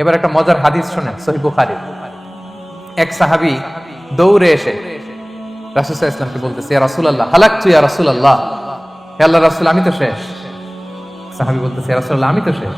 এবার একটা মজার হাদিস শোনেন, সহি বুখারী। এক সাহাবী দৌড়ে এসে রাসূল ইসলামকে বলতেছে, ইয়া রাসূলুল্লাহ, হালাকতু ইয়া রাসূলুল্লাহ? হে আল্লাহ, রাসূল, আমি তো শেষ। সাহাবী বলতেছে, ইয়া রাসূলুল্লাহ, আমি তো শেষ।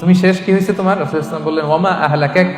তুমি শেষ কি হয়েছে তোমার? রাসূল ইসলাম বললেন ওমা আহলাকাক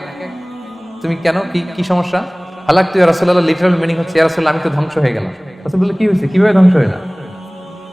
তুমি কেন? কি কি সমস্যা? হালাকতু ইয়া রাসূলুল্লাহ লিটারাল মিনিং হচ্ছে, ইয়া রাসূলুল্লাহ, আমি তো ধ্বংস হয়ে গেলাম। রাসূল বললেন, কি হয়েছে? কীভাবে ধ্বংস হইলাম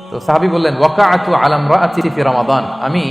তো সাহাবি বললেন, ওয়াকাআতু আলাম রাআতি ফি রমাদান। আমি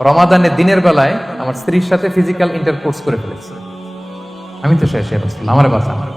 রমাদানের দিনের বেলায় আমার স্ত্রীর সাথে ফিজিক্যাল ইন্টারকোর্স করে ফেলেছি। আমি তো শেষ রাসূলুল্লাহ আমার বাসা। আমার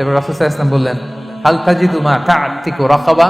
এবার রাসূল আলাইহি বললেন, হাল তাজিদু মা কাআতিকু রাকাবা?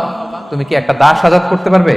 তুমি কি একটা দাস আজাদ করতে পারবে?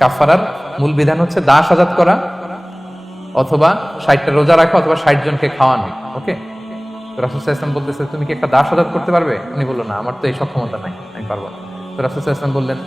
কাফারার মূল বিধান হচ্ছে দাস আজাদ করা, অথবা ষাটটা রোজা রাখা, অথবা ষাট জনকে খাওয়ানো, ওকে? রাসুল ইসলাম বলতেছে, তুমি কি একটা দাস আজাদ করতে পারবে? উনি বলল, না, আমার তো এই সক্ষমতা নাই, আমি পারব তো রাসুল ইসলাম বললেন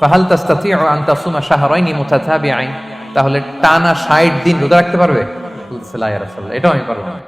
ফাহাল তাস্তাতি আন তাসুমা শাহরাইনি মুতাতাবিআইন। তাহলে টানা 60 দিন রোজা রাখতে পারবে? বলতেছে লা ইয়া রাসূলুল্লাহ, এটাও আমি পারব না।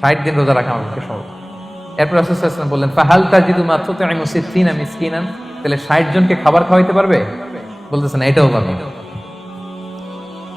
60 দিন রোজা রাখা আমার পক্ষে সম্ভব। এরপর রাসূল সাল্লাল্লাহু বললেন, ফাহাল তাজিদু মা তুতিমু সিত্তিনা মিসকিনান তাহলে 60 জনকে খাবার খাওয়াইতে পারবে? বলতেছে, না, এটাও পারবে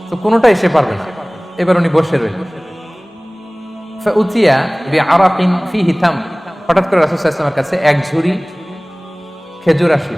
তো কোনোটাই সে পারবে না। এবার উনি বসে রইলেন। ফাউতিয়া বিআরাকিন ফিহি তাম। হঠাৎ করে রাসূল সাল্লাল্লাহু কাছে এক ঝুড়ি খেজুর আসলো।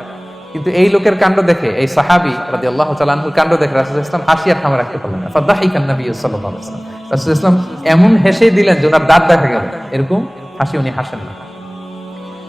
কিন্তু এই লোকের কাণ্ড দেখে, এই সাহাবী রাদিয়াল্লাহু তাআলা আনহুর কাণ্ড দেখে রাসূল ওয়াসাল্লাম হাসি আর থামা রাখতে পারলেন না। ফাদাহিকা নবী সাল্লাল্লাহু আলাইহি ওয়াসাল্লাম। রাসূল ওয়াসাল্লাম এমন হেসে দিলেন যে ওনার দাঁত দেখা গেল। এরকম হাসি উনি হাসেন না।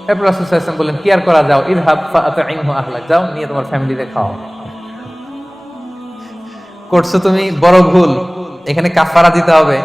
এরপর রাসূল আলাইহি বললেন আর করা যাও? ইরহাব আহলাক যাও, নিয়ে তোমার ফ্যামিলিতে খাও করছ তুমি, বড় ভুল। এখানে কাফারা দিতে হবে।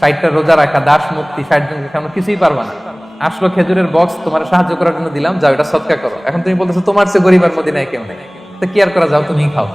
ষাটটা রোজা রাখা, দাস মুক্তি, ষাট খাওয়ানো কিছুই পারবা না। আসলো খেজুরের বক্স তোমার সাহায্য করার জন্য দিলাম, যাও, এটা সৎকার করো। এখন তুমি বলতেছো, তোমার চেয়ে গরিব আর মদিনায় কেউ নেই। তো কেয়ার আর করা যাও তুমি খাও।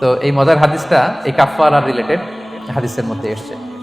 তো এই মজার হাদিসটা এই কাফারা রিলেটেড হাদিসের মধ্যে এসছে।